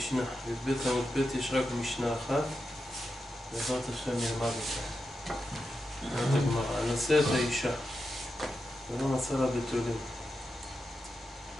במשנה. י"ב עמוד ב' יש רק משנה אחת, בעזרת השם נלמד אותה. אומרת הגמרא, הנושא את האישה, ולא מצא לה בתולים.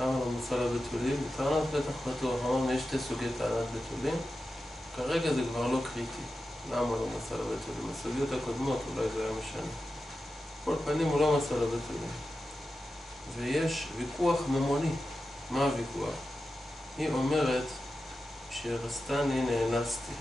למה לא מצא לה בתולים? בטענת בטח פתוח. אמרנו, יש שתי סוגי טענת בתולים. כרגע זה כבר לא קריטי. למה לא מצא לה בתולים? הסוגיות הקודמות אולי זה היה משנה. כל פנים הוא לא מצא לה בתולים. ויש ויכוח ממוני. מה הוויכוח? היא אומרת שרסתני נאנסתי.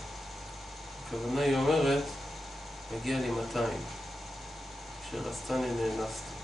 הכוונה היא אומרת, מגיע לי 200. כשרסתני נאנסתי.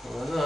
הכוונה,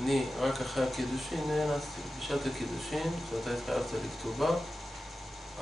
אני רק אחרי הקידושין נאנסתי. בשעת הקידושין, כשאתה התחייבת לכתובה,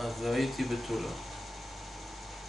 אז הייתי בתולה.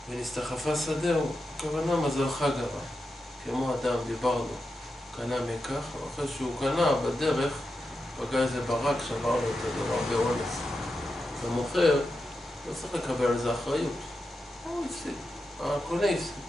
ונסתחפה שדהו, הכוונה מזלך גרה. כמו אדם, דיברנו. קנה מכך, אחרי שהוא קנה, בדרך פגע איזה ברק, שבר לו את הדבר באונס. המוכר לא צריך לקבל על זה אחריות. הוא הפסיד, הקונה הפסיד.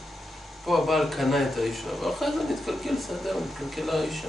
פה הבעל קנה את האישה, ואחרי זה נתקלקל שדה, נתקלקלה האישה.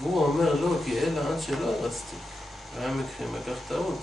והוא אומר, לא, כי אלא עד שלא הרסתי. היה מקח טעות.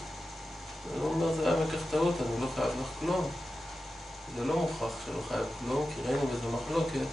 הוא אומר, זה היה מקח טעות, אני לא חייב לך כלום. זה לא מוכרח שלא חייב כלום, כי ראינו בזה מחלוקת.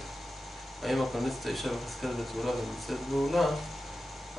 האם הכונס את האישה בחזקת בתעולה ונמצאת בעולה,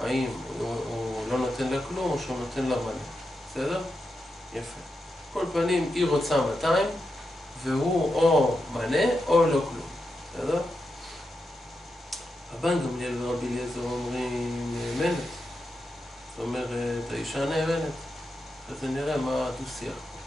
האם הוא, הוא לא נותן לה כלום או שהוא נותן לה מלא. בסדר? יפה. כל פנים, היא רוצה 200, והוא או מנה או לא כלום. בסדר? רבן גמליאל ורבי אליעזר אומרים נאמנת. זאת אומרת, האישה נאמנת. אז נראה מה הדו-שיח פה.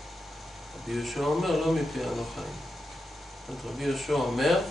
רבי יהושע אומר, לא מפי אנו חיים. זאת אומרת, רבי יהושע אומר,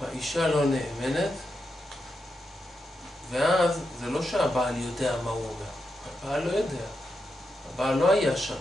האישה לא נאמנת, ואז זה לא שהבעל יודע מה הוא אומר, הבעל לא יודע, הבעל לא היה שם.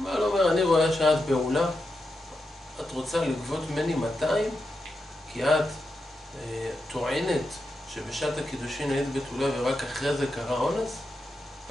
הבעל אומר, אני רואה שאת בעולה, את רוצה לגבות ממני 200, כי את אה, טוענת שבשעת הקידושין היית בתולה ורק אחרי זה קרה אונס?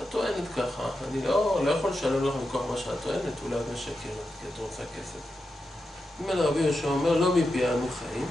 את טוענת ככה, אני לא, לא יכול לשלם לך מכוח מה שאת טוענת, אולי את משקרת, כי את רוצה כסף. אם רבי יהושע אומר, לא מפי אנו חיים,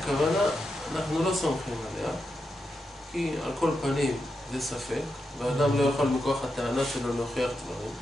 הכוונה, אנחנו לא סומכים עליה, כי על כל פנים זה ספק, ואדם לא יכול מכוח הטענה שלו להוכיח דברים,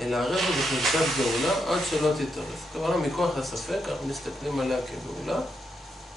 אלא הרבע בחזקת גאולה עד שלא תתארס. הכוונה מכוח הספק, אנחנו מסתכלים עליה כגאולה,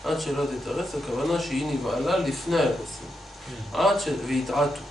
עד שלא תתארס, הכוונה שהיא נבעלה לפני האירוסים. עד ש... והתעטו.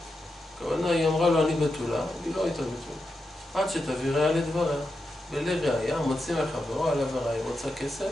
הכוונה, היא אמרה לו, אני בתולה, היא לא הייתה בתולה. עד שתביא ראיה לדבריה. ולראיה, מוצאים לחברו עליו הראיה, רוצה כסף,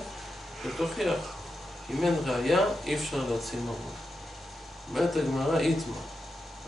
ותוכיח. אם אין ראייה, אי אפשר להוציא ממון. אומרת הגמרא, איתמה,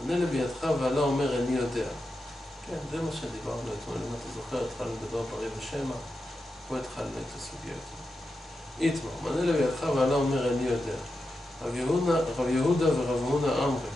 ענה לבידך ועלה אומר, אני יודע. כן, זה מה שדיברנו אתמול, אם אתה זוכר, התחלנו לדבר ברי ושמע, פה התחלנו את הסוגיה הזאת. איתמה, ענה לבידך ועלה אומר, אני יודע. רב יהודה, רב יהודה ורב הונא עמרי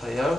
חייב,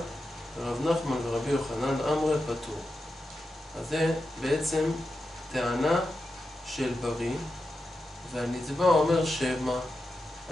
ורב נחמן ורבי יוחנן עמרי פטור. אז זה בעצם טענה של בריא, והנתבע אומר שמה?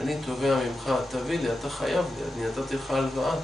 אני תובע ממך, תביא לי, אתה חייב לי, אני נתתי לך הלוואה.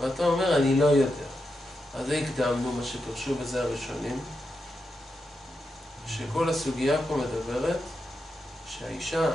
ואתה אומר, אני לא יודע. אז הקדמנו, מה שפרשו בזה הראשונים, שכל הסוגיה פה מדברת שהאישה,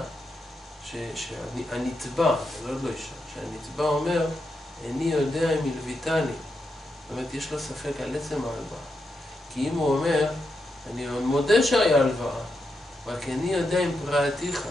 שהנתבע, זה עוד לא אישה, שהנתבע אומר, איני יודע אם הלוויתני. זאת אומרת, יש לו ספק על עצם ההלוואה. כי אם הוא אומר, אני מודה שהיה הלוואה, רק איני יודע אם פרעתיך.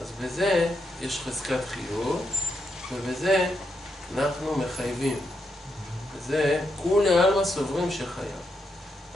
אז בזה יש חזקת חיוב, ובזה אנחנו מחייבים. וזה כולי עלמא סוברים שחייב.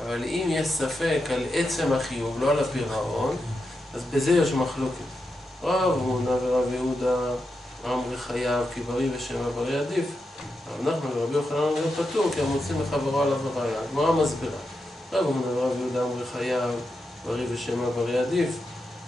אבל אם יש ספק על עצם החיוב, לא על הפירעון, אז בזה יש מחלוקת. רב הונא ורב יהודה אמרי חייב, כי בריא ושמא בריא עדיף. רב נחמן ורבי יוחנן אמרי פטור, כי המוצאים לחברו עליו הראיה. הגמרא מסבירה. רב הונא ורב יהודה אמרי חייב, בריא ושמא בריא עדיף.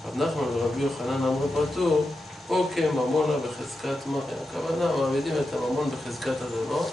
רב נחמן ורבי יוחנן אמרו פטור, או כממונה בחזקת מראה. הכוונה, מעמידים את הממון בחזקת אדונו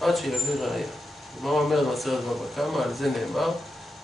עד שיביא ראייה. מה אומר בעשרת בבא קמא? על זה נאמר,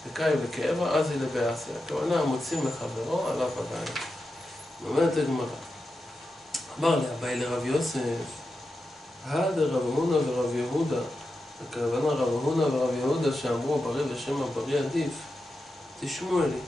וקאי וקאבה, אז היא לבעשיה. הכוונה, מוצאים לחברו עליו הראייה. אומרת הגמרא, אמר לאביי לרב יוסף, הא דרב הונא ורב יהודה, הכוונה רב הונא ורב יהודה שאמרו בריא ושמא בריא עדיף, תשמעו לי.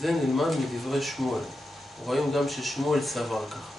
זה נלמד מדברי שמואל. רואים גם ששמואל סבר ככה,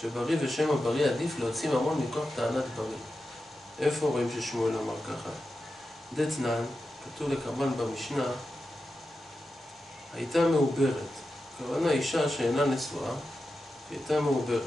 שבריא ושמא בריא עדיף להוציא ממון מכוח טענת בריא. איפה רואים ששמואל אמר ככה? דתנן, כתוב לקרבן במשנה, הייתה מעוברת. הכוונה אישה שאינה נשואה, שהייתה מעוברת.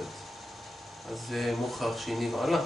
אז זה מוכח שהיא נבעלה.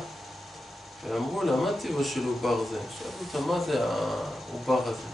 ואמרו לה, מה טיבו של עובר זה? שאלו אותה, מה זה העובר הזה?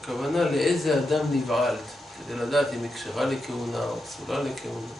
הכוונה לאיזה אדם נבעלת, כדי לדעת אם היא כשרה לכהונה או פסולה לכהונה.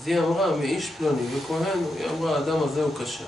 אז היא אמרה, מאיש פלוני וכהן, היא אמרה, האדם הזה הוא כשר.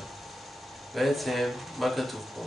בעצם, מה כתוב פה?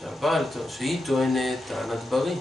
שהבעל, שהיא טוענת טענת בריא.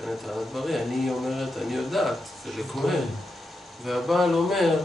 טוענת טענת בריא, אני אומרת, אני יודעת, זה לכהן. והבעל אומר,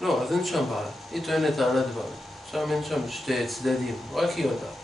לא, אז אין שם בעל, היא טוענת טענת בריא. שם אין שם שתי צדדים, רק היא יודעת,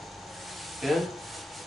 כן?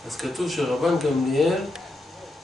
אז כתוב שרבן גמליאל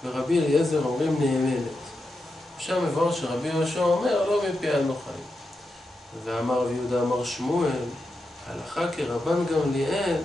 ורבי אליעזר אומרים נאמנת. שם מבואר שרבי יהושע אומר, לא מפי אנו חיים. ואמר רבי יהודה אמר שמואל, הלכה כרבן גמליאל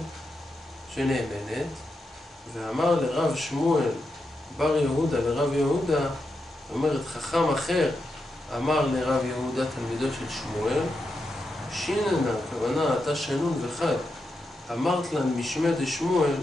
שנאמנת, ואמר לרב שמואל בר יהודה לרב יהודה, אומרת חכם אחר אמר לרב יהודה תלמידו של שמואל, שיננה, הכוונה אתה שנון וחד, אמרת לן משמע דשמואל,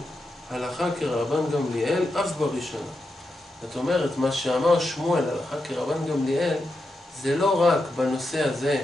הלכה כרבן גמליאל אף בראשונה. זאת אומרת, מה שאמר שמואל הלכה כרבן גמליאל, זה לא רק בנושא הזה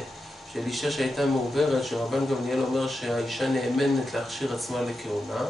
של אישה שהייתה מעוברת, שרבן גמליאל אומר שהאישה נאמנת להכשיר עצמה לכהונה,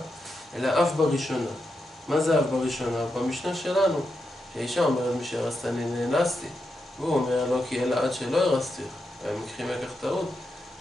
אלא אף בראשונה. מה זה אף בראשונה? במשנה שלנו, שהאישה אומרת מי שהרסתני נאנסתי. והוא אומר לא כי אלא עד שלא הרסתי, והם מקחים לקח טעות.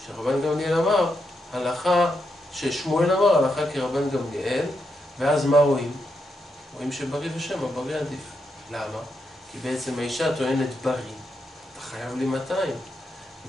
שרבן גמליאל אמר, הלכה, ששמואל אמר הלכה כרבן גמליאל, ואז מה רואים? רואים שבריא ושמא, בריא עדיף. למה? כי בעצם האישה טוענת בריא, אתה חייב לי 200.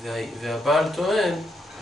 וה... והבעל טוען,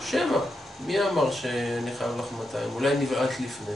שמא, מי אמר שאני חייב לך 200? אולי נבעט לפני.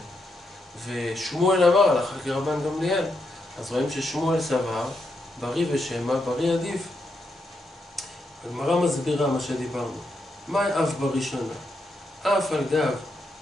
ושמואל אמר הלכה כרבן גמליאל. אז רואים ששמואל סבר, בריא ושמא, בריא עדיף. הגמרא מסבירה מה שדיברנו. מה אף בראשונה? אף על גב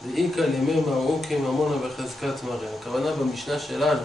דאיכא לימי מראוקי ממונה בחזקת מראה. הכוונה במשנה שלנו,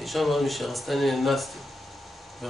אישה אומרת לי שרסתני נאנסתי.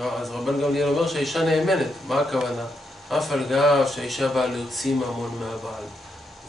אז רבן גמליאל אומר שהאישה נאמנת. מה הכוונה? אף על גב שהאישה באה להוציא ממון מהבעל.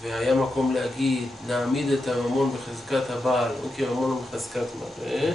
והיה מקום להגיד, נעמיד את הממון בחזקת הבעל, או כי הממון הוא בחזקת מראה.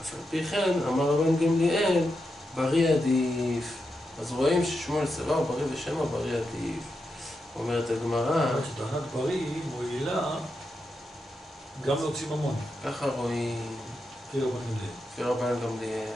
אף על פי כן, אמר רבן גמליאל, בריא עדיף. אז רואים ששמואל סבר בריא ושמא בריא עדיף. אומרת הגמרא... שטענת בריא מועילה גם להוציא ממון. ככה רואים... לפי רבן גמליאל.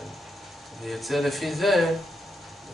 ויוצא לפי זה,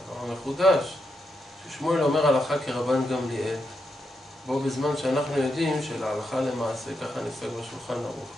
דבר מחודש, ששמואל אומר הלכה כרבן גמליאל, בו בזמן שאנחנו יודעים שלהלכה למעשה, ככה נפסק בשולחן ערוך,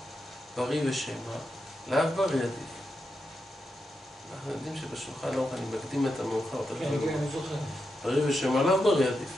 בריא ושמא, לאו בריא עדיף. אנחנו יודעים שבשולחן ערוך אני מקדים את המאוחר. כן. בריא ושמא לאו בריא עדיף.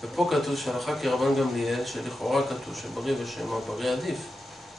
ופה כתוב שהלכה כרבן גמליאל, שלכאורה כתוב שבריא ושמא בריא עדיף.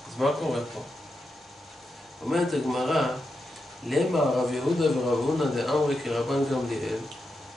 אז מה קורה פה? אומרת הגמרא, למה רב יהודה ורב הונא דאמרי כרבן גמליאל,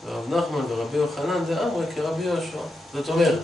ורב נחמן ורבי יוחנן דאמרי כרבי יהושע. זאת אומרת,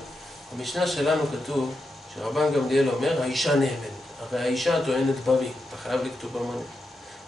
במשנה שלנו כתוב שרבן גמליאל אומר, האישה נאמנת. הרי האישה טוענת בריא, אתה חייב לכתוב במונה.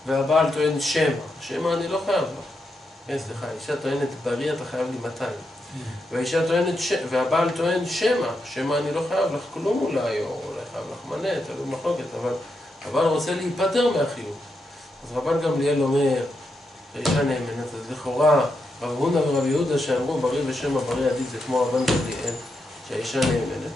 והבעל טוען שמא, שמא אני לא חייב לך. כן, סליחה, האישה טוענת בריא, אתה חייב לי 200. והאישה טוענת, ש... והבעל טוען שמא, שמא אני לא חייב לך כלום אולי, או אולי חייב לך מנה, תלוי מחלוקת, אבל הבעל רוצה להיפטר מהחיוב. אז רבן גמליאל אומר, האישה נאמנת, אז לכאורה רב הונא ורב יהודה שאמרו בריא ושמא בריא עדיף זה כמו רבן גמליאל, שהאישה נאמנת.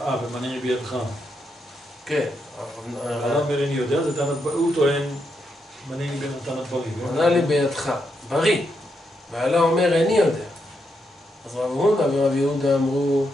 אה, ומנה בידך. כן. הרב אני יודע, זה טענת בריא, הוא טוען, מנה בין טענת בריא. מנה לי בידך, בריא. בעלה אומר איני יודע. אז רב הונא ורב יהודה אמרו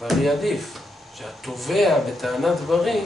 בריא עדיף. שהתובע בטענת בריא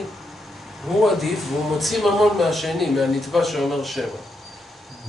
הוא עדיף והוא מוציא ממון מהשני, מהנתבע שאומר שבע.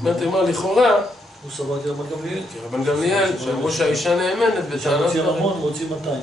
אומרת, הוא אומר לכאורה, הוא סבר כרבן גמליאל. כרבן גמליאל, שאמרו שהאישה נאמנת בטענת מוציא בריא. ממון, מוציא 200.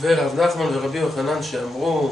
ורב נחמן ורבי יוחנן שאמרו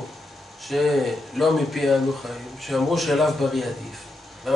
שלא מפי אנו חיים, שאמרו שאליו בריא עדיף.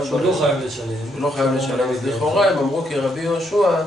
שהוא. לא חייב לשלם. הוא לא חייב לשלם, אז לכאורה הם אמרו כרבי יהושע,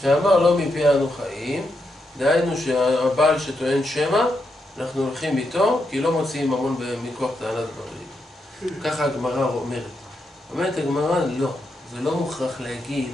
שאמר לא מפי אנו חיים, דהיינו שהבעל שטוען שמא, אנחנו הולכים איתו, כי לא מוציאים ממון מכוח טענת בריא. ככה הגמרא אומרת. אומרת הגמרא, לא, זה לא מוכרח להגיד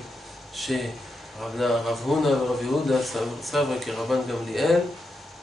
רב, רב הונא ורב יהודה סברי כרבן גמליאל,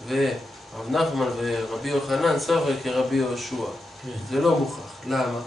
ורב נחמן ורבי יוחנן סברי כרבי יהושע. כן. זה לא מוכרח. למה?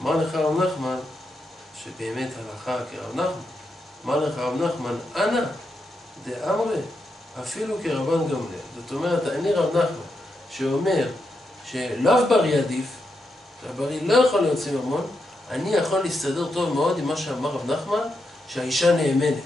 אמר לך רב נחמן, שבאמת הלכה כרב נחמן, אמר לך רב נחמן, אנא דאמרי, אפילו כרבן גמליאל. זאת אומרת, אני רב נחמן, שאומר שלאו בריא עדיף, שהבריא לא יכול להוציא ממון, אני יכול להסתדר טוב מאוד עם מה שאמר רב נחמן, שהאישה נאמנת.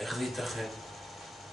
איך זה ייתכן?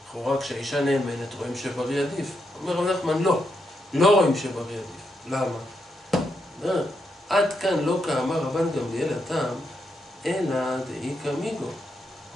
לכאורה כשהאישה נאמנת רואים שבריא עדיף. אומר רב נחמן, לא, לא רואים שבריא עדיף. למה? עד כאן לא כאמר רבן גמליאל הטעם, אלא דאיכא מיגו.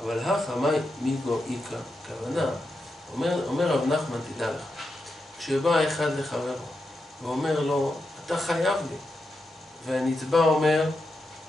אבל הכא מיגו איכא. כוונה, אומר, אומר רב נחמן, תדע לך, כשבא אחד לחברו ואומר לו, אתה חייב לי, והנתבע אומר,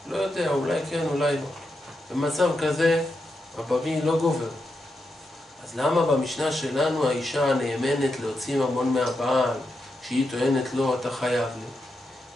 לא יודע, אולי כן, אולי לא. במצב כזה, הבריא לא גובר. אז למה במשנה שלנו האישה נאמנת להוציא ממון מהבעל, כשהיא טוענת לו, אתה חייב לי?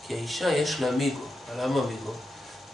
כי האישה יש לה מיגו. למה מיגו?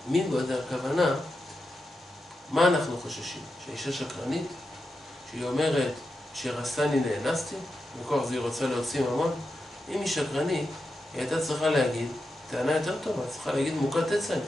מיגו זה הכוונה, מה אנחנו חוששים? שהאישה שקרנית? שהיא אומרת, שרסני נאנסתי? מכוח זה היא רוצה להוציא ממון? אם היא שקרנית, היא הייתה צריכה להגיד, טענה יותר טובה, צריכה להגיד מוכת עץ אני.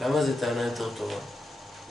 למה זה טענה יותר טובה?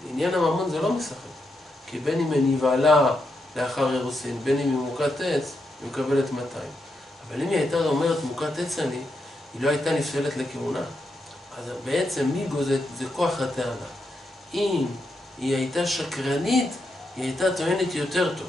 עניין הממון זה לא משחק. כי בין אם היא נבהלה לאחר אירוסין, בין אם היא מוכת עץ, היא מקבלת 200. אבל אם היא הייתה אומרת מוכת עץ אני, היא לא הייתה נפסלת לכהונה. אז בעצם מיגו זה, זה כוח הטענה. אם היא הייתה שקרנית, היא הייתה טוענת יותר טוב.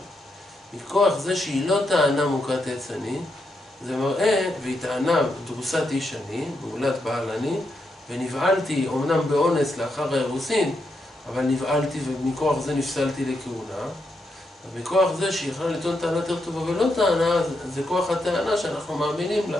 מכוח זה שהיא לא טענה מוכת עץ אני, זה מראה, והיא טענה דרוסת איש אני, בעולת בעל אני, ונבהלתי, אמנם באונס לאחר האירוסין, אבל נבהלתי ומכוח זה נפסלתי לכהונה. ומכוח זה שהיא יכולה לטעון טענה יותר טובה ולא טענה, זה כוח הטענה שאנחנו מאמינים לה.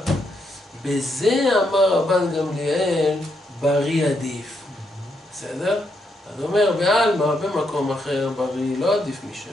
בזה אמר רבן גמליאל, בריא עדיף. בסדר? אז אומר, בעלמא, במקום אחר בריא לא עדיף משם.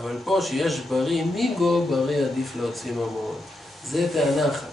אבל פה שיש בריא מיגו, בריא עדיף להוציא ממון. זה טענה אחת.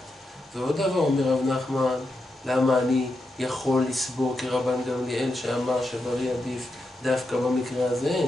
ועוד דבר אומר רב נחמן, למה אני יכול לסבור כרבן גמליאל שאמר שבריא עדיף דווקא במקרה הזה?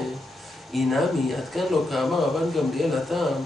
אינמי, עד כאן לא כאמר רבן גמליאל הטעם,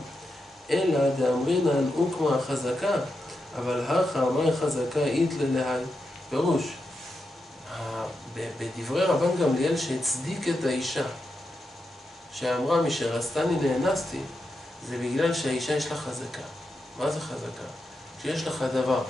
אלא דאמרינן אוקמה חזקה, אבל הכא אמר חזקה אית ללהי. פירוש, בדברי רבן גמליאל שהצדיק את האישה, שאמרה משרסתני נאנסתי, זה בגלל שהאישה יש לה חזקה. מה זה חזקה? כשיש לך דבר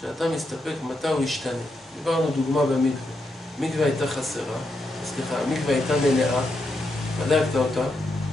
שאתה מסתפק מתי הוא ישתנה. דיברנו דוגמה במקווה. מקווה הייתה חסרה, סליחה, המקווה הייתה מלאה, בדקת אותה,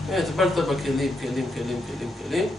הטבלת בכלים, כלים, כלים, כלים, כלים,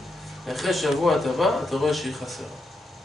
ואחרי שבוע אתה בא, אתה רואה שהיא חסרה.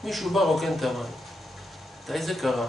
מישהו בא, רוקן את המים. מתי זה קרה?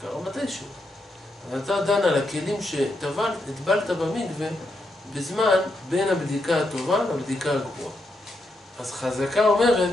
קרה מתישהו. אז אתה דן על הכלים שהטבלת במקווה בזמן בין הבדיקה הטובה לבדיקה הגרועה. אז חזקה אומרת,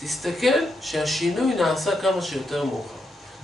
תסתכל שהשינוי נעשה כמה שיותר מאוחר.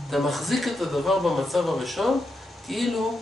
אתה מחזיק את הדבר במצב הראשון, כאילו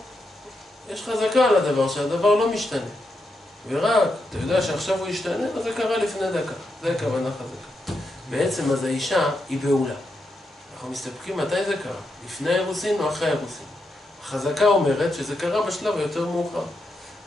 יש חזקה על הדבר, שהדבר לא משתנה. ורק, אתה יודע שעכשיו הוא ישתנה, אז זה קרה לפני דקה. זה הכוונה חזקה. בעצם, אז האישה היא בעולה. אנחנו מסתפקים מתי זה קרה, לפני האירוסין או אחרי האירוסין. החזקה אומרת שזה קרה בשלב היותר מאוחר.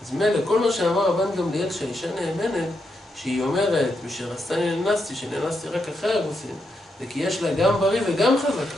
אז מילא, כל מה שאמר רבן גמליאל שהאישה נאמנת, שהיא אומרת, משרסתני נאנסתי, שנאנסתי רק אחרי האירוסין, זה כי יש לה גם בריא וגם חזקה.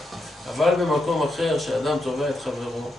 אבל במקום אחר, שאדם תובע את חברו,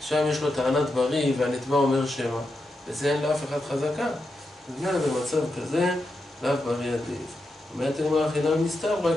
שם יש לו טענת בריא והנתבע אומר שמא, וזה אין לאף אחד חזקה. אז מילא במצב כזה, לאו בריא עדיף. אומרת אמרה חינם מסתברא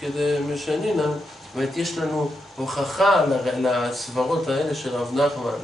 כדי משנינא, זאת אומרת, יש לנו הוכחה לסברות האלה של רב נחמן,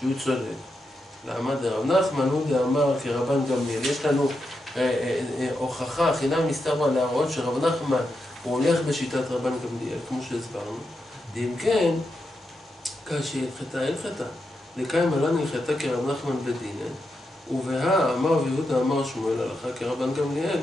שהוא צודק. למה דרב נחמן הוא דאמר כרבן גמליאל. יש לנו אה, אה, אה, הוכחה, חינם מסתברא להראות שרב נחמן הוא הולך בשיטת רבן גמליאל, כמו שהסברנו. ואם כן, כאשר הלכתה הלכתה. לקיימא לא נלכתה כרב נחמן בדינא, ובהא אמר ויהודה אמר שמואל הלכה כרבן גמליאל,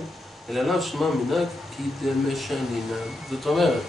אלא לאו שמע מנהג כי דמשנינן. זאת אומרת,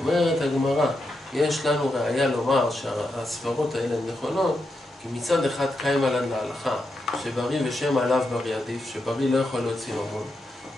אומרת הגמרא, יש לנו ראיה לומר שהסברות האלה נכונות, כי מצד אחד קיימא לן להלכה, שבריא ושם עליו בריא עדיף, שבריא לא יכול להוציא ממון.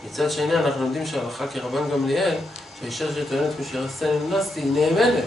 מצד שני אנחנו יודעים שההלכה כרבן גמליאל, שהאישה שטוענת משרסתני נסתי היא נאמנת.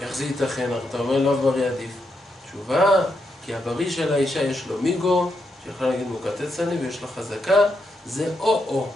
איך זה ייתכן? אתה אומר לאו בריא עדיף. תשובה, כי הבריא של האישה יש לו מיגו, שיכולה להגיד מוקטץ אני ויש לה חזקה, זה או-או.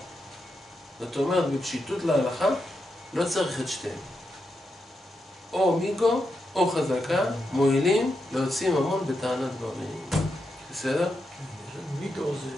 זאת אומרת, בפשיטות להלכה, לא צריך את שתיהם. או מיגו או חזקה מועילים להוציא ממון בטענת דברים. בסדר? מיגו זה...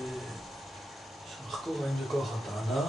לחקור האם זה כוח הטענה,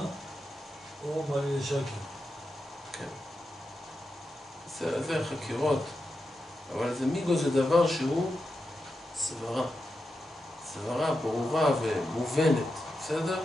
או מה לי לשקר. כן. זה, זה חקירות, אבל זה מיגו זה דבר שהוא סברה. סברה ברורה ומובנת, בסדר?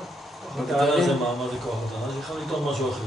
הטענה זה מה? מה זה כוח הטענה? זה יכול לטעון משהו אחר.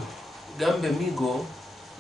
גם במיגו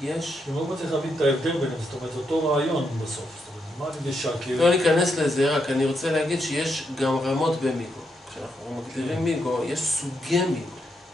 יש... אני לא מצליח להבין את ההבדל ביניהם, זאת אומרת, זה אותו רעיון בסוף. זאת אומרת, מה אני בשקר? לא ניכנס לזה, רק אני רוצה להגיד שיש גם רמות במיגו. כשאנחנו מגדירים מיגו, יש סוגי מיגו.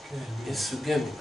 כן, יש סוגי מיגו.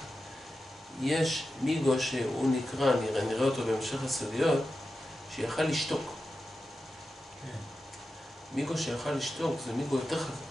יש מיגו שהוא נקרא, נראה, נראה אותו בהמשך הסוגיות, שיכל לשתוק. כן. מיגו שיכל לשתוק זה מיגו יותר חזק.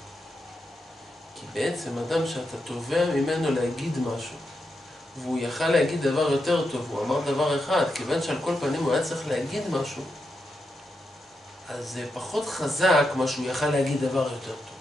כי בעצם אדם שאתה תובע ממנו להגיד משהו, והוא יכל להגיד דבר יותר טוב, הוא אמר דבר אחד, כיוון שעל כל פנים הוא היה צריך להגיד משהו, אז זה פחות חזק מה שהוא יכל להגיד דבר יותר טוב.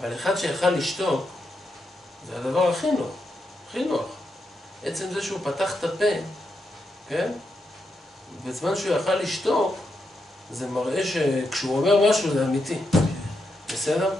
אבל אחד שיכל לשתוק, זה הדבר הכי נוח, הכי נוח. עצם זה שהוא פתח את הפה, כן? בזמן שהוא יכל לשתוק, זה מראה שכשהוא אומר משהו זה אמיתי. בסדר?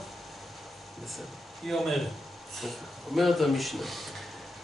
בסדר. היא אומרת. אומרת המשנה.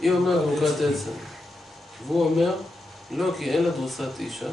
היא אומרת מוכת עצם. והוא אומר, לא כי אין לה דרוסת אישה.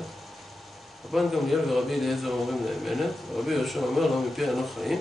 רבן גמליאל ורבי אליעזר אומרים נאמנת, ורבי יהושע אומר לא מפי אינו חיים,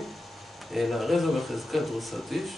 אלא הרי זו בחזקת דרוסת איש,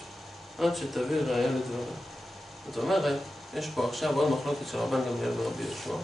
עד שתביא ראיה לדברה. זאת אומרת, יש פה עכשיו עוד מחלוקת של רבן גמליאל ורבי יהושע,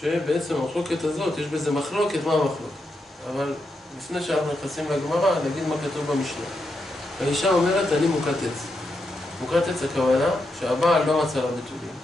שבעצם המחלוקת הזאת, יש בזה מחלוקת, מה המחלוקת? אבל לפני שאנחנו נכנסים לגמרא, נגיד מה כתוב במשנה. האישה אומרת, אני מוכת עץ. מוכת עץ הכוונה שהבעל לא מצא לה בתולים.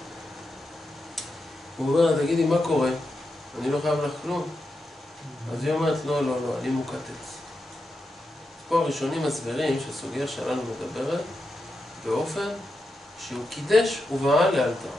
הוא אומר לה, תגידי, מה קורה? אני לא חייב לך כלום. אז היא אומרת, לא, לא, לא, אני מוכת עץ. פה הראשונים מסבירים שהסוגיה שלנו מדברת באופן שהוא קידש ובאה לאלתר.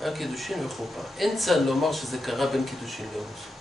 היה קידושין וחופה. אין צד לומר שזה קרה בין קידושין לאירוסין.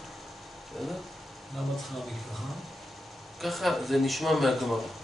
בסדר? למה צריכה ככה? ככה זה נשמע מהגמרא.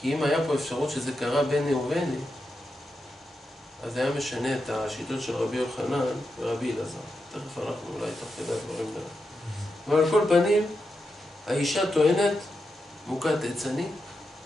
כי אם היה פה אפשרות שזה קרה בני ובני, אז זה היה משנה את השיטות של רבי יוחנן ורבי אלעזר. תכף אנחנו אולי תוך כדי הדברים נראה. אבל על כל פנים, האישה טוענת מוכת עצני,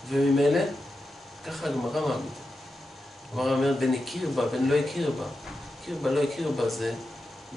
וממילא, ככה הגמרא מעמידה. הגמרא אומרת, בין הכיר בה, בין לא הכיר בה. הכיר בה, לא הכיר בה, זה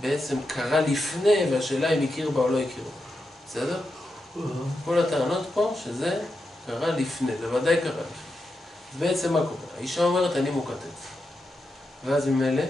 בעצם קרה לפני, והשאלה אם הכיר בה או לא הכיר בה. בסדר? כל הטענות פה, שזה קרה לפני, זה ודאי קרה לפני. אז בעצם מה קורה? האישה אומרת, אני עץ. ואז ממילא,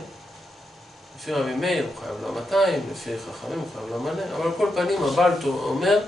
לפי רבי מאיר הוא חייב לה 200, לפי חכמים הוא חייב לה מלא, אבל על כל פנים הבעל אומר,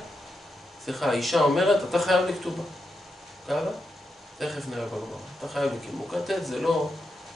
סליחה, האישה אומרת, אתה חייב לי כתובה. ככה? תכף נראה בגמרא. אתה חייב לי עץ, זה לא,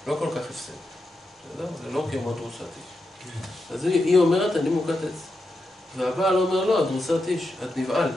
לא כל כך הפסד. בסדר? זה לא כמו דרוסת איש. אז היא, היא אומרת, אני עץ. והבעל אומר, לא, דרוסת איש, את נבהלת.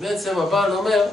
בעצם הבעל אומר,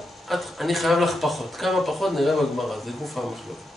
אני חייב לך פחות. כמה פחות נראה בגמרא, זה גוף המחלוקת.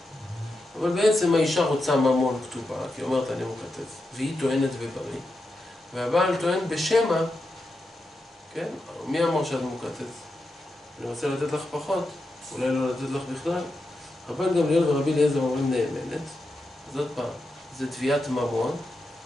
אבל בעצם האישה רוצה ממון כתובה, כי אומרת אני מוקטף, והיא טוענת בבריא, והבעל טוען בשמא, כן? מי אמר שאת מוקטף? אני רוצה לתת לך פחות, אולי לא לתת לך בכלל. רבן גמליאל ורבי אליעזר אומרים נאמנת, אז עוד פעם, זה תביעת ממון,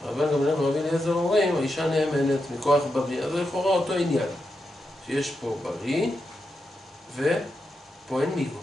רבן גמליאל ורבי אליעזר אומרים, האישה נאמנת מכוח בריא, אז לכאורה אותו עניין, שיש פה בריא, ופה אין מיגו,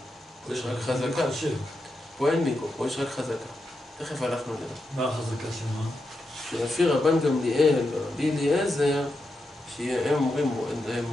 פה יש רק חזקה. פה אין מיגו, פה יש רק חזקה. תכף אנחנו נראה. מה החזקה שמה? שלפי רבן גמליאל ורבי אליעזר, שהם אומרים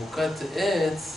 מוכת עץ,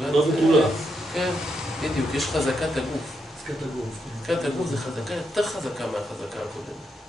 לא בתולה. כן, בדיוק, יש חזקת הגוף. חזקת הגוף. כן. חזקת הגוף זה חזקה יותר חזקה מהחזקה הקודמת.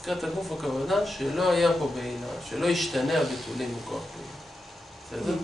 חזקת הגוף הכוונה שלא היה פה בעילה, שלא ישתנה הביטולים מכוח בעילה. בסדר?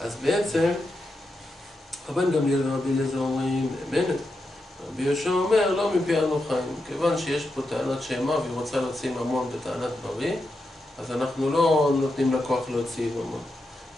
אז בעצם רבן גמליאל ורבי אליעזר אומרים, אמת. רבי יהושע אומר, לא מפי אנו חיים. כיוון שיש פה טענת שמה והיא רוצה להוציא ממון בטענת בריא, אז אנחנו לא נותנים לה כוח להוציא ממון.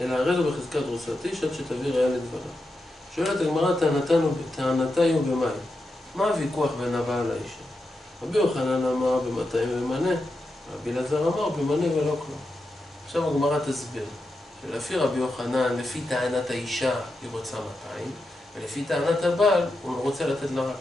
אלא הרי זה בחזקת דרוסת איש עד שתביא ראיה לדברה. שואלת הגמרא, טענתה היא ובמאי. מה הוויכוח בין הבעל לאישה? רבי יוחנן אמר במאתיים ומנה, רבי אלעזר אמר במנה ולא כלום. עכשיו הגמרא תסביר. שלפי רבי יוחנן, לפי טענת האישה, היא רוצה 200, ולפי טענת הבעל, הוא רוצה לתת לה רק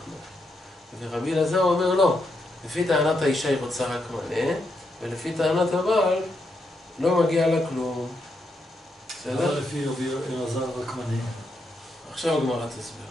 100. ורבי אלעזר אומר לא, לפי טענת האישה היא רוצה רק מנה, ולפי טענת הבעל לא מגיע לה כלום. בסדר? לפי רבי אלעזר רק מנה. עכשיו הגמרא תסביר.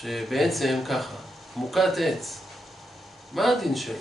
שבעצם ככה, מוכת עץ, מה הדין שלה?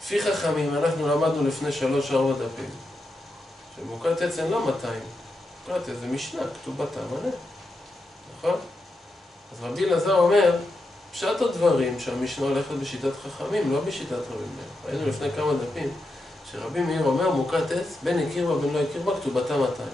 לפי חכמים, אנחנו למדנו לפני שלוש-ארבע דפים, שמוכת עץ אין לה 200. מוכת עץ זה משנה, כתובתה מלא, נכון? אז רבי אלעזר אומר, פשט הדברים שהמשנה הולכת בשיטת חכמים, לא בשיטת רבי מאיר. ראינו לפני כמה דפים, שרבי מאיר אומר, מוכת עץ, בין הכיר בה בין לא הכיר בה, כתובתה 200.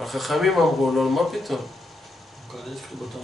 החכמים אמרו לו, מה פתאום?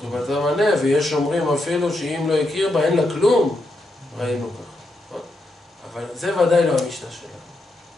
כתובתה מנה, ויש אומרים אפילו שאם לא הכיר בה אין לה כלום. ראינו ככה. נכון? אבל זה ודאי לא המשנה שלנו,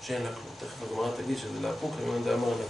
שאין לה כלום. תכף הגמרא תגיד שזה לאפוק, אני יודע מה לה כלום.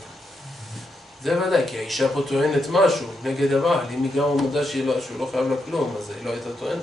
זה ודאי, כי האישה פה טוענת משהו נגד הבעל, אם היא גם מודה לא, שהוא לא חייב לה כלום, אז היא לא הייתה טוענת.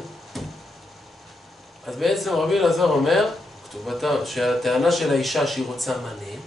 אז בעצם רבי אלעזר אומר, כתובתה, שהטענה של האישה שהיא רוצה מנה,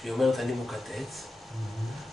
שהיא אומרת אני מוקטץ,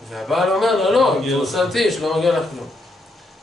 והבעל אומר לה לא, אם עושה טיש, לא מגיע לך כלום.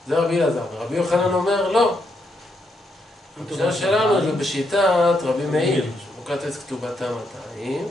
זה רבי אלעזר. ורבי יוחנן אומר לא. המשנה שלנו זה בשיטת רבי מאיר, שמוקטץ כתובתה 200,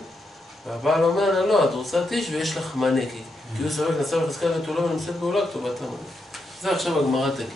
והבעל אומר לה לא, את רוצה טיש ויש לך מנה, כי הוא סבק נסע בחזקה ותולו ונמצאת בעולה כתובתה מנה. זה עכשיו הגמרא תגיד.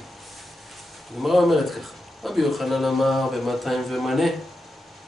הגמרא אומרת ככה, רבי יוחנן אמר ב-200 ומנה,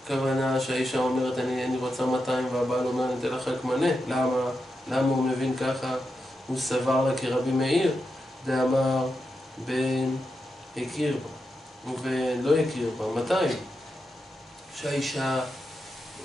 הכוונה שהאישה אומרת אני רוצה 200 והבעל אומר אני אתן לך רק מנה, למה? למה הוא מבין ככה? הוא סבר לה כרבי מאיר, דאמר בן הכיר בה, ובן לא הכיר בה, 200. שהאישה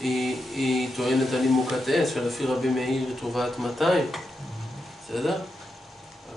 היא, היא טוענת על אימוקת עץ, שלפי רבי מאיר היא תובעת 200, בסדר?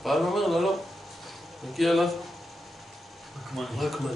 הבעל אומר לה לא, מגיע לה רק מלא.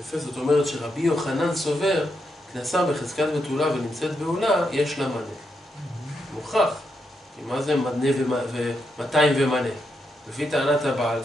יפה, זאת אומרת שרבי יוחנן סובר, כנסה בחזקת בתולה ונמצאת בעולה, יש לה מלא. מוכרח. כי מה זה מנה ו-200 ומנה? לפי טענת הבעל,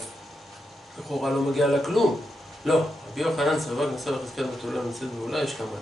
לכאורה לא מגיע לה כלום. לא, רבי יוחנן סבבה כנסה בחזקת בתולה ונמצאת בעולה, יש לה מנה.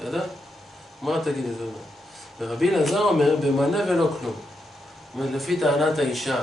בסדר? מה תגיד את זה? ורבי אלעזר אומר, במנה ולא כלום. זאת אומרת, לפי טענת האישה,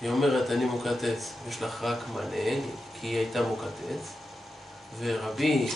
היא אומרת, אני מוכת עץ, יש לך רק מנה, כי היא הייתה מוכת עץ. ורבי,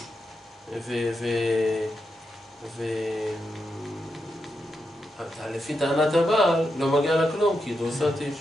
ו... ו... ו... לפי טענת הבעל, לא מגיע לה כלום, כי דורסת איש.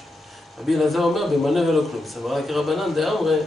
רבי אלעזר אומר, במנה ולא כלום. סברה כרבנן דאמרי,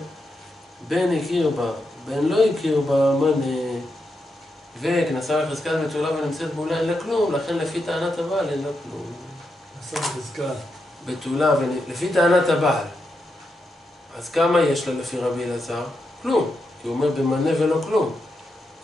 בן הכיר בה, בן לא הכיר בה, מנה, וכנסה לחזקת בתולה ונמצאת באולה אין לה כלום, לכן לפי טענת הבעל אין לה כלום. בתולה, לפי טענת הבעל. אז כמה יש לה לפי רבי אלעזר? כלום. כי הוא אומר במנה ולא כלום.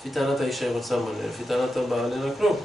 לפי טענת האישה היא רוצה מנה, לפי טענת הבעל אין לה כלום.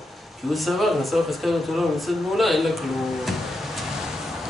כי הוא סבר, נסע בחזקת בתולה ונמצאת באולה, אין לה כלום.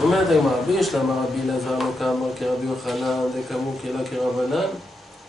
אומרת הגמרא, רבי יש לה רבי אלעזר לא כאמר כרבי יוחנן, דקאמור כלה כרבנן,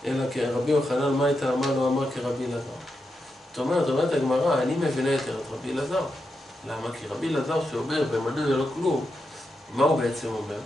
אלא כרבי יוחנן, מה הייתה אמר לא אמר כרבי אלעזר. זאת אומרת, אומרת הגמרא, אני מבינה יותר את רבי אלעזר. למה? כי רבי אלעזר שאומר במנה ולא כלום, מה הוא בעצם אומר?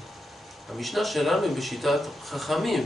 המשנה שלנו היא בשיטת חכמים,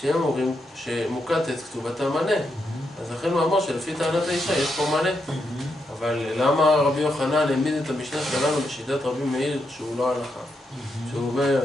שהם אומרים שמוקטת כתובתה מנה. אז לכן הוא אמר שלפי טענת האישה יש פה מנה. אבל למה רבי יוחנן העמיד את המשנה שלנו בשיטת רבי מאיר שהוא לא הלכה? שהוא אומר,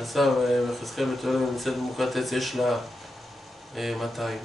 נסע וחזקאל בתולה ונמצאת במוקת עץ, יש לה 200.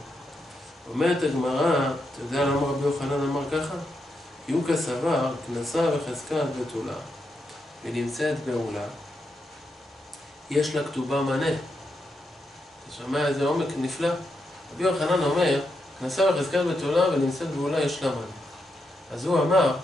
אומרת הגמרא, אתה יודע למה רבי יוחנן אמר ככה? כי הוא כסבר, כנסה וחזקה בתולה, ונמצאת בעולה, יש לה כתובה מנה. אתה שומע איזה עומק נפלא? רבי יוחנן אומר, כנסה וחזקה בתולה ונמצאת בעולה, יש לה מנה. אז הוא אמר,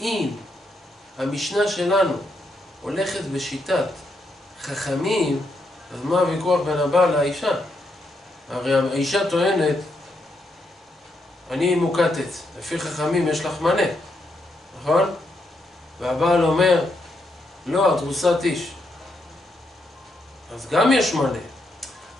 אם המשנה שלנו הולכת בשיטת חכמים, אז מה הוויכוח בין הבעל לאישה? הרי האישה טוענת, אני מוקטץ, לפי חכמים יש לך מנה, נכון? והבעל אומר, לא, את רוסת איש. אז גם יש מנה.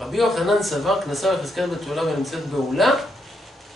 רבי יוחנן סבר, כנסה לחזקאל בתולה ונמצאת בעולה,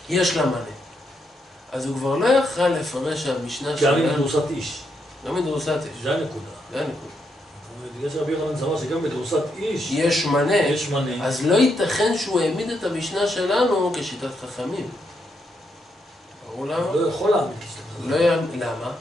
יש לה מנה. אז הוא כבר לא יכל לפרש שהמשנה שלנו... גם מדרוסת איש. גם מדרוסת איש. זה הנקודה. זה הנקודה. בגלל שרבי יוחנן סבר שגם בדרוסת איש יש מנה, יש מנה, אז לא ייתכן שהוא העמיד את המשנה שלנו כשיטת חכמים. ברור למה? לא יכול להעמיד כשיטת חכמים. לא י... למה?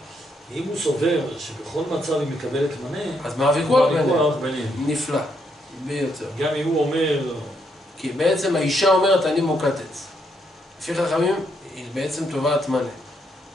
אם הוא סובר שבכל מצב היא מקבלת מנה, אז מה הוויכוח ביניהם? נפלא, ביותר. גם אם הוא אומר, כי בעצם האישה אומרת אני מוכת עץ. לפי חכמים היא בעצם תובעת מנה.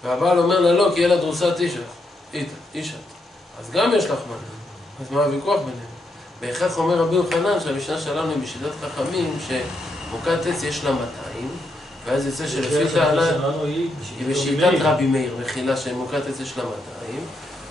והבעל אומר לה לא, כי יהיה לה דרוסת אישה. אז גם יש לך מנה. אז מה הוויכוח ביניהם? בהכרח אומר רבי יוחנן שהמשנה שלנו היא בשיטת חכמים שמוכת עץ יש לה 200 ואז יוצא שלפי שלנו היא בשיטת רבי מאיר, מחילה שמוכת עץ יש לה 200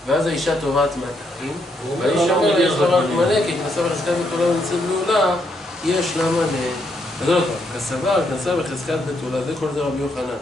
ואז האישה תובעת 200 הוא אומר, והאיש "לא, אומר, לא, יש לה רק לא, מנה, כי כנסה בחזקת בתולה ונמצאת גאולה, יש לה מנה. אז עוד פעם, כסבר, כנסה בחזקת בתולה, זה כל זה רבי יוחנן.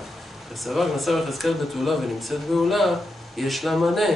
כסבר, כנסה בחזקת בתולה ונמצאת גאולה, יש לה מנה.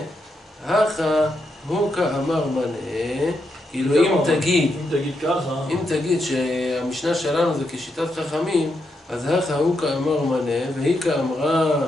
הכה הוא כאמר מנה, כאילו אם תגיד, אם תגיד ככה, אם תגיד שהמשנה שלנו זה כשיטת חכמים, אז הכה הוא כאמר מנה, והיא כאמרה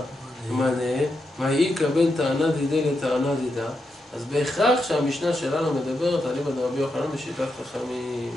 מנה, והאיכא בין טענה דידה לטענה דידה, אז בהכרח שהמשנה שלנו מדברת על איבא דרבי יוחנן בשיטת חכמים.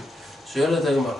שואלת הגמרא,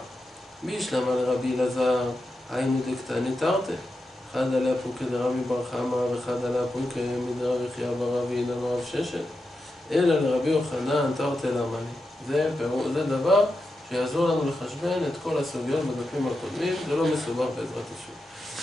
בישלמה לרבי אלעזר, היינו דקתני תרתי. אחד עליה פוקי דרבי בר חמא, ואחד עליה פוקי מדרבי חייא בר רבי אילן רב ששת. אלא לרבי יוחנן תרתי למני. זה, זה דבר שיעזור לנו לחשבן את כל הסוגיות בדפים הקודמים, זה לא מסובך בעזרת השם.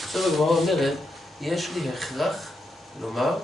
עכשיו הגמרא אומרת, יש לי הכרח לומר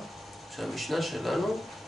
שהמשנה שלנו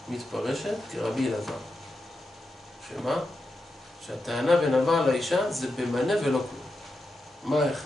מתפרשת כרבי אלעזר. שמה? שהטענה בין הבעל לאישה זה במנה ולא כלום. מה ההכרח?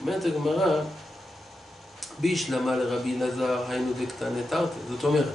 אומרת הגמרא, בישלמה לרבי אלעזר, היינו דקתני תרתי. זאת אומרת,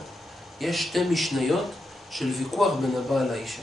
יש שתי משניות של ויכוח בין הבעל לאישה.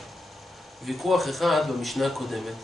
ויכוח אחד במשנה הקודמת,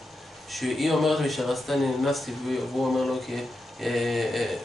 שהיא אומרת משרסתני ננסתי והוא אומר לו כי, אה, אה,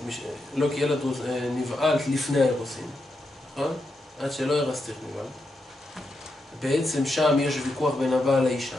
לא כי ילד אה, נבעלת לפני האירוסין, נכון? עד שלא הרסתיך נבעל. בעצם שם יש ויכוח בין הבעל לאישה.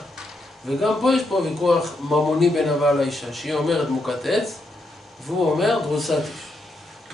וגם פה יש פה ויכוח ממוני בין הבעל לאישה, שהיא אומרת מוכת עץ, והוא אומר דרוסת איש.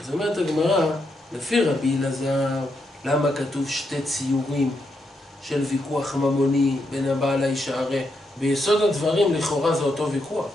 אז אומרת הגמרא, לפי רבי אלעזר, למה כתוב שתי ציורים של ויכוח ממוני בין הבעל לאישה? הרי ביסוד הדברים לכאורה זה אותו ויכוח.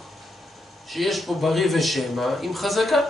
שיש פה בריא ושמע עם חזקה.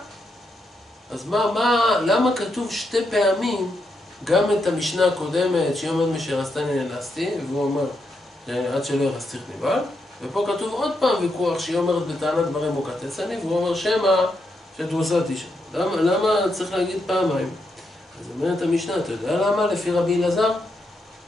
אז מה, מה, למה כתוב שתי פעמים גם את המשנה הקודמת, שהיא אומרת משאר עשתני ננסתי, והוא אומר עד שלא ירסתיך נבעל, ופה כתוב עוד פעם ויכוח שהיא אומרת בטענת דברים מוכת עצני, והוא אומר שמא שדרוסת אישה. למה, למה צריך להגיד פעמיים? אז אומרת המשנה, אתה יודע למה לפי רבי אלעזר?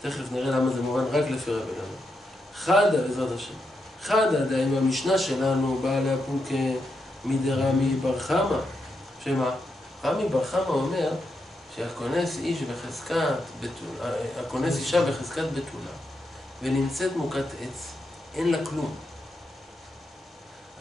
תכף נראה למה זה מובן רק לפי רבי אלעזר. חדא, בעזרת השם. חדא דהיינו המשנה שלנו באה להפוק מדרמי בר חמא. שמה? רמי בר חמא אומר שהכונס איש בחזקת בתולה, הכונס אישה בחזקת בתולה ונמצאת מוכת עץ, אין לה כלום.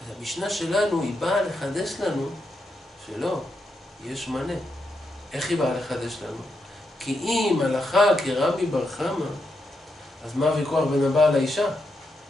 אז המשנה שלנו היא באה לחדש לנו שלא, יש מנה. איך היא באה לחדש לנו? כי אם הלכה כרבי בר חמא, אז מה הוויכוח בין הבעל לאישה?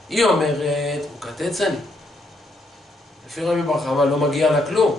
היא אומרת, מוכת עץ אני. לפי רבי בר חמא לא מגיע לה כלום.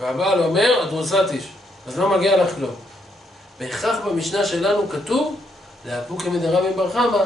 והבעל אומר, את דרוסת איש. אז לא מגיע לך כלום. בהכרח במשנה שלנו כתוב, להפוקי מדרבי בר חמא,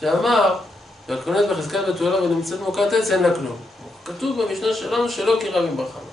שאמר, והכונס בחזקת בתולה ונמצאת מוכת עץ, אין לה כלום. כתוב במשנה שלנו שלא כרבי בר חמא.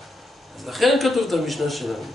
אז לכן כתוב את המשנה שלנו.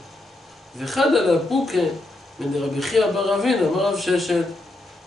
ואחד על הפוקה מדרבי חייא בר אבין, אמר רב ששת,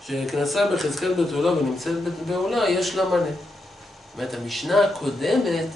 שכנסה בחזקת בתולה ונמצאת בעולה, יש לה מנה. זאת המשנה הקודמת,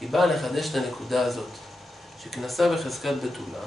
היא באה לחדש את הנקודה הזאת. שכנסה בחזקת בתולה,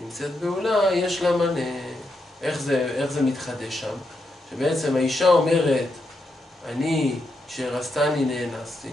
נמצאת בעולה, יש לה מנה. איך זה, איך זה מתחדש שם? שבעצם האישה אומרת, אני, שהרסתני נאנסתי,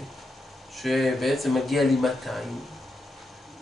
שבעצם מגיע לי 200,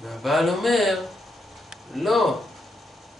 והבעל אומר, לא,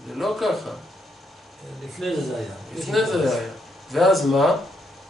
זה לא ככה. לפני זה זה היה. לפני זה היה. ואז מה?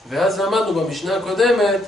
ואז למדנו במשנה הקודמת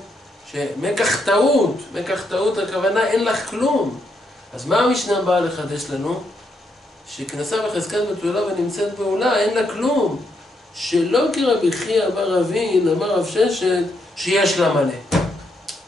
שמקח טעות, מקח טעות הכוונה אין לך כלום. אז מה המשנה באה לחדש לנו? שכנסה בחזקת בתולה ונמצאת בעולה, אין לה כלום. שלא כרבי חייא בר אבין, אמר רב ששת, שיש לה מלא.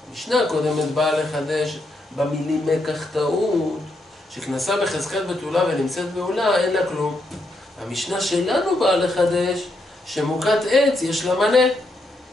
המשנה הקודמת באה לחדש במילים מקח טעות, שכנסה בחזקת בתולה ונמצאת בעולה, אין לה כלום. המשנה שלנו באה לחדש שמוכת עץ יש לה מנה.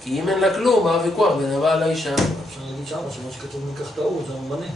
כי אם אין לה כלום, מה הוויכוח בין הבעל לאישה? אפשר להגיד שמה שמה שכתוב מכך טעות, זה המנה.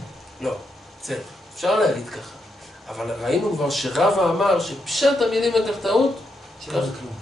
לא, בסדר, אפשר להגיד ככה. אבל ראינו כבר שרבא אמר שפשט המילים לקח טעות,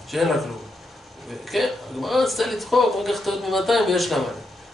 שאין לה כלום. כן, הגמרא רצתה לצחוק, רק טעות מ-200 ויש לה מלא.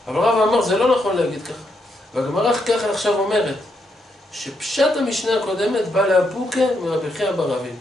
אבל רבא אמר, זה לא נכון להגיד ככה. והגמרא ככה עכשיו אומרת, שפשט המשנה הקודמת בא לאפוקה מרבי חייא ברבים.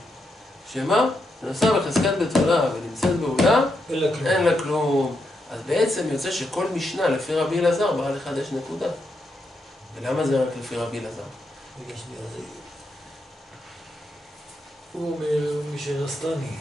שמה? שנוסע בחזקת בתולה ונמצאת בעולה, אין לה כלום. אין לה כלום. אז בעצם יוצא שכל משנה לפי רבי אלעזר באה לחדש נקודה. ולמה זה רק לפי רבי אלעזר? הוא אומר משרסתני.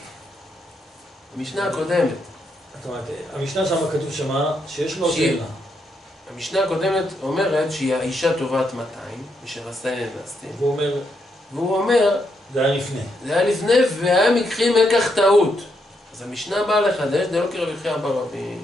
המשנה הקודמת, זאת אומרת, המשנה שם כתוב שמה, שיש לו שאלה. המשנה הקודמת אומרת שהיא האישה תובעת 200, משרסתה נאנסתי. והוא אומר, והוא אומר, זה היה לפני. זה היה לפני והיה מקרים מקח טעות. אז המשנה באה לחדש, דלא כרבי חייא ברבי,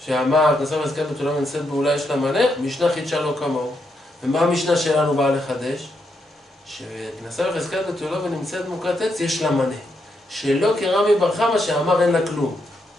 שאמר, כנסה בחזקת בתולה ונמצאת בעולה יש לה מלא, משנה חידשה לא כמוהו. ומה המשנה שלנו באה לחדש? שכנסה בחזקת בתולה ונמצאת מוכת עץ, יש לה מנה. שלא כרמי בר חמא שאמר אין לה כלום.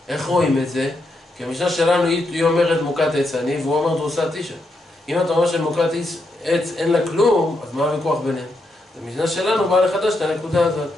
איך רואים את זה? כי המשנה שלנו היא, היא אומרת מוכת עץ אני, והוא אומר דרוסת אישה. אם אתה אומר שמוכת עץ, עץ אין לה כלום, אז מה הוויכוח ביניהם? המשנה שלנו באה לחדש את הנקודה הזאת.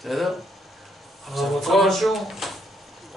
בסדר? עכשיו, כל-?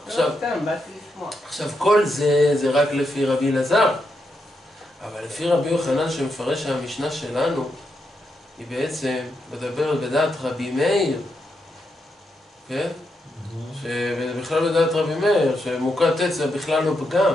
עכשיו, לא, סתם, באתי לשמוע. עכשיו, כל זה, זה רק לפי רבי אלעזר. אבל לפי רבי יוחנן שמפרש שהמשנה שלנו, היא בעצם מדברת בדעת רבי מאיר, כן? שבכלל בדעת רבי מאיר, שמוכת עץ זה בכלל לא פגם.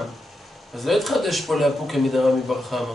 אז לא יתחדש פה לאפוקי מדרמי בר חמא.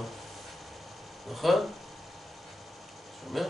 נכון? שומע?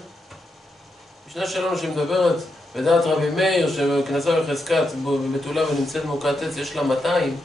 משנה שלנו שמדברת בדעת רבי מאיר, שכנסה בחזקת בתולה ונמצאת מוכת עץ, יש לה 200,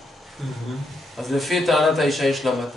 אז לפי טענת האישה יש לה 200,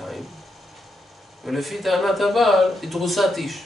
ולפי טענת הבעל היא תרוסת איש.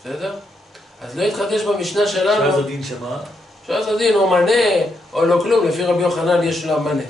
בסדר? אז לא יתחדש במשנה שלנו, שאז הדין שמה? שאז הדין או מנה או לא כלום, לפי רבי יוחנן יש לה מנה.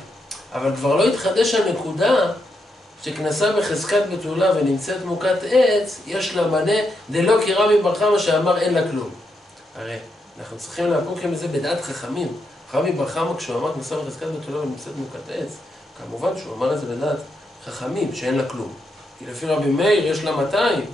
אבל כבר לא יתחדש הנקודה שכנסה בחזקת בתולה ונמצאת מוכת עץ, יש לה מנה דלא כי רבי בר חמא שאמר אין לה כלום. הרי אנחנו צריכים להפוק עם זה בדעת חכמים. רבי בר חמא כשהוא אמר כנסה בחזקת בתולה ונמצאת מוכת עץ, כמובן שהוא אמר את זה בדעת חכמים שאין לה כלום. כי לפי רבי מאיר יש לה 200.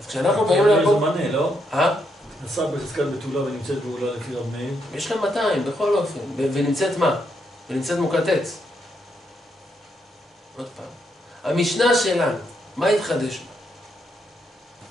אז כשאנחנו באים זה להפוק... מנה, לא? אה? נסע בחזקת בתולה ונמצאת בעולה לפי רב מאיר. יש לה 200 בכל אופן, ונמצאת מה? ונמצאת מוכת עץ. עוד פעם. המשנה שלנו, מה התחדש בה?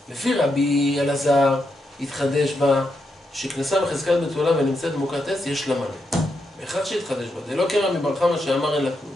לפי רבי אלעזר, התחדש בה שכנסה בחזקת בתולה ונמצאת מוכת עץ, יש לה מלא. בהכרח שהתחדש בה. זה לא קרע מבר חמא שאמר אין לה כלום.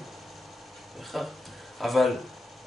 בהכרח. אבל,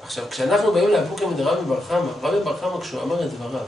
עכשיו, כשאנחנו באים לאפוקי מדרבי בר חמא, רבי בר חמא כשהוא אמר את דבריו,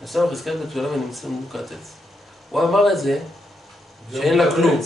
כנסה בחזקת בתולה ונמצאת מוכת עץ. הוא אמר את זה שאין לה כלום.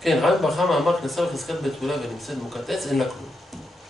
כן, רבי בר חמא אמר כנסה בחזקת בתולה ונמצאת מוכת עץ, אין לה כלום.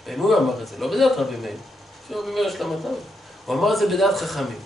במי הוא אמר את זה? לא בדעת רבי מאיר. לפי רבי מאיר 200. הוא אמר את זה בדעת חכמים.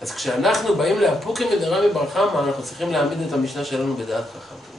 אז כשאנחנו באים לאפוקי מדרמי בר חמא, אנחנו צריכים להעמיד את המשנה שלנו בדעת חכמים.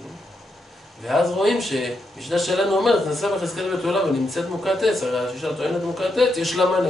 ואז רואים שמשנה שלנו אומרת, נסע בחזקת בתולה ונמצאת מוכת עץ, הרי השישה טוענת מוכת עץ, יש לה מנה.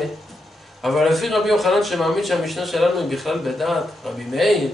אבל לפי רבי יוחנן שמאמין שהמשנה שלנו היא בכלל בדעת רבי מאיר,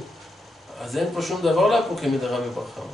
אז אין פה שום דבר לאפוקי מדרמי בר חמא.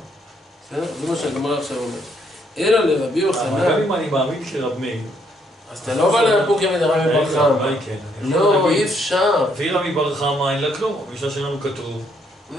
בסדר? זה מה שהגמרא עכשיו אומרת. אלא לרבי אבל גם יוחנן, אם אני מאמין שרב מאיר, אז אתה לא בא לאפוקי מדרמי בר חמא. כן. לא, אי אפשר. לפי רבי בר חמא אין לה כלום, במשנה שלנו כתוב.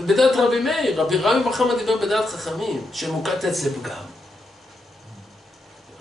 בדעת רבי מאיר, רבי רבי בר חמא דיבר בדעת חכמים, שמוכת עץ זה פגם.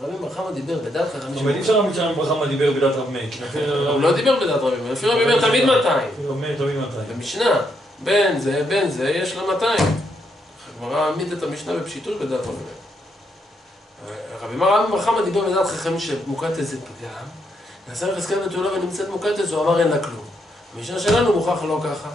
רבי בר חמא דיבר בדעת חכמים. אבל אי אפשר להאמין שרבי בר חמא דיבר בדת רב מאיר. הוא לא דיבר בדעת רבי מאיר, לפי רבי מאיר תמיד 200. לפי רב מאיר תמיד 200. במשנה, בין זה, בין זה, יש לה 200. הגמרא העמיד את המשנה בפשיטות בדעת רבי מאיר. רבי מר רבי בר חמא דיבר בדעת חכמים שמוכת עץ זה פגם. נעשה בחזקת בתולה ונמצאת עץ, הוא אמר אין לה כלום. המשנה שלנו מוכרח לא ככה.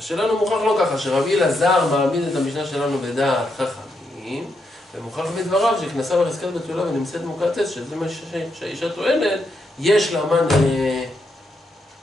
שלנו מוכרח לא ככה, שרבי אלעזר מעמיד את המשנה שלנו בדעת חכמים, ומוכרח מדבריו שכנסה בחזקת בתולה ונמצאת עץ, שזה מה שהאישה טוענת, יש לה מן... אה,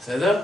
בסדר?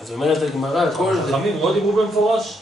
אז אומרת הגמרא, כל... חכמים לא דיברו במפורש?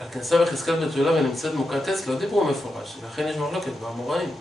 על כנסה בחזקת בתולה ונמצאת מוכת עץ לא דיברו מפורש, לכן יש מחלוקת באמוראים.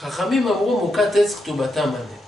חכמים אמרו מוכת עץ כתובתה מנה.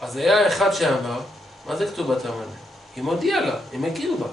אז היה אחד שאמר, מה זה כתובתה מנה? היא מודיעה לה, היא מכיר בה.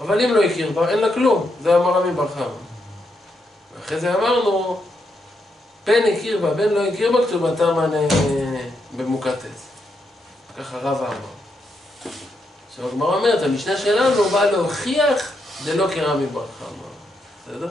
אבל אם לא הכיר בה, אין לה כלום. זה אמר רמי בר חמא. ואחרי זה אמרנו, בן הכיר בה, בן לא הכיר בה, כתובתה מנה במוכת עץ. ככה רבא אמר. עכשיו הגמרא אומרת, המשנה שלנו באה להוכיח דלא כרמי בר חמא. בסדר?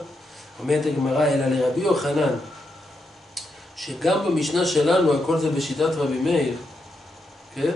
אומרת הגמרא, אלא לרבי יוחנן, שגם במשנה שלנו הכל זה בשיטת רבי מאיר, כן?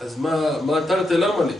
אז מה, מה תרתי למה לי?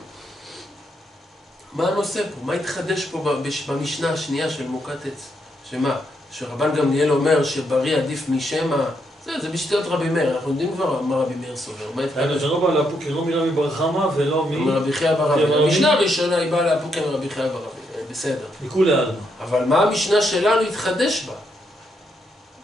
מה הנושא פה? מה התחדש פה במשנה השנייה של מוקטץ? שמה? שרבן גמליאל אומר שבריא עדיף משמע? זה, זה בשיטת רבי מאיר, אנחנו יודעים כבר מה רבי מאיר סובר. מה התחדש? היינו שלא בא לאפוק לא מרמי בר חמא ולא מ... מרבי חייא בר חייא רבי. בר המשנה רבי. הראשונה היא באה לאפוקה מרבי חייא בר רבי. אה, בסדר. מכולי עלמא. אבל מה המשנה שלנו התחדש בה?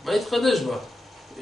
מה התחדש בה?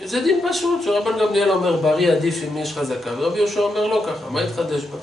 זה דין פשוט, שרבן גמליאל אומר בריא עדיף אם יש חזקה, ורבי יהושע אומר לא ככה, מה התחדש בה?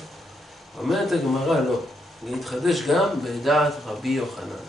אומרת הגמרא, לא. זה התחדש גם בדעת רבי יוחנן.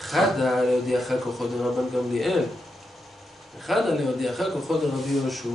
חדא להודיעך כוחו דרבן גמליאל. חדא להודיעך כוחו דרבי יהושע.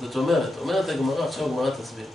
זאת אומרת, אומרת הגמרא, עכשיו הגמרא תסביר.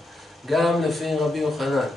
גם לפי רבי יוחנן,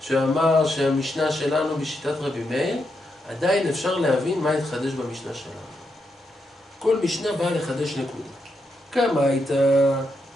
שאמר שהמשנה שלנו בשיטת רבי מאיר, עדיין אפשר להבין מה התחדש במשנה שלנו. כל משנה באה לחדש נקודה. כמה הייתה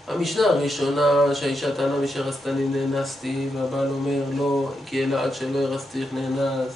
המשנה הראשונה שהאישה טענה משרסתני נאנסתי, והבעל אומר לא, כי אלא עד שלא הרסתיך נאנס.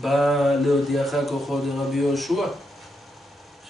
בא להודיעך כוחו דרבי יהושע.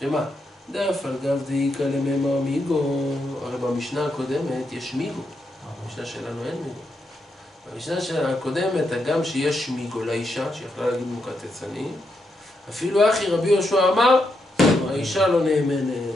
שמה? דף על גב דאיכא למימר מיגו, הרי במשנה הקודמת יש מיגו, במשנה שלנו אין מיגו. במשנה של הקודמת, הגם שיש מיגו לאישה, שיכולה להגיד עצני, אפילו אחי רבי יהושע אמר, האישה לא נאמנת,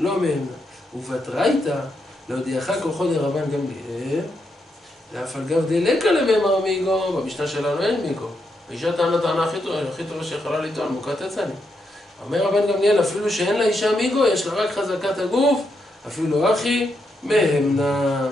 לא מאמנה. ובתרייתא, להודיעך כוחו דרבן גמליאל, לאף על גב דלקא למימר מיגו, במשנה שלנו אין מיגו. האישה טענה טענה הכי טובה, הכי טובה שיכולה לטעון, מוקת עצני. אומר רבן גמליאל, אפילו שאין לאישה מיגו, יש לה רק חזקת הגוף, אפילו אחי מהמנה.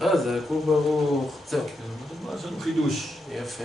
חזק וברוך. זהו. כן, יש לנו חידוש. יפה.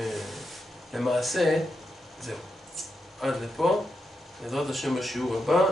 למעשה, זהו. עד לפה, בעזרת השם בשיעור הבא,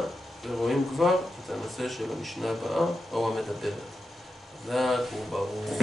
ורואים כבר את הנושא של המשנה הבאה, או המדברת. חזק וברוך.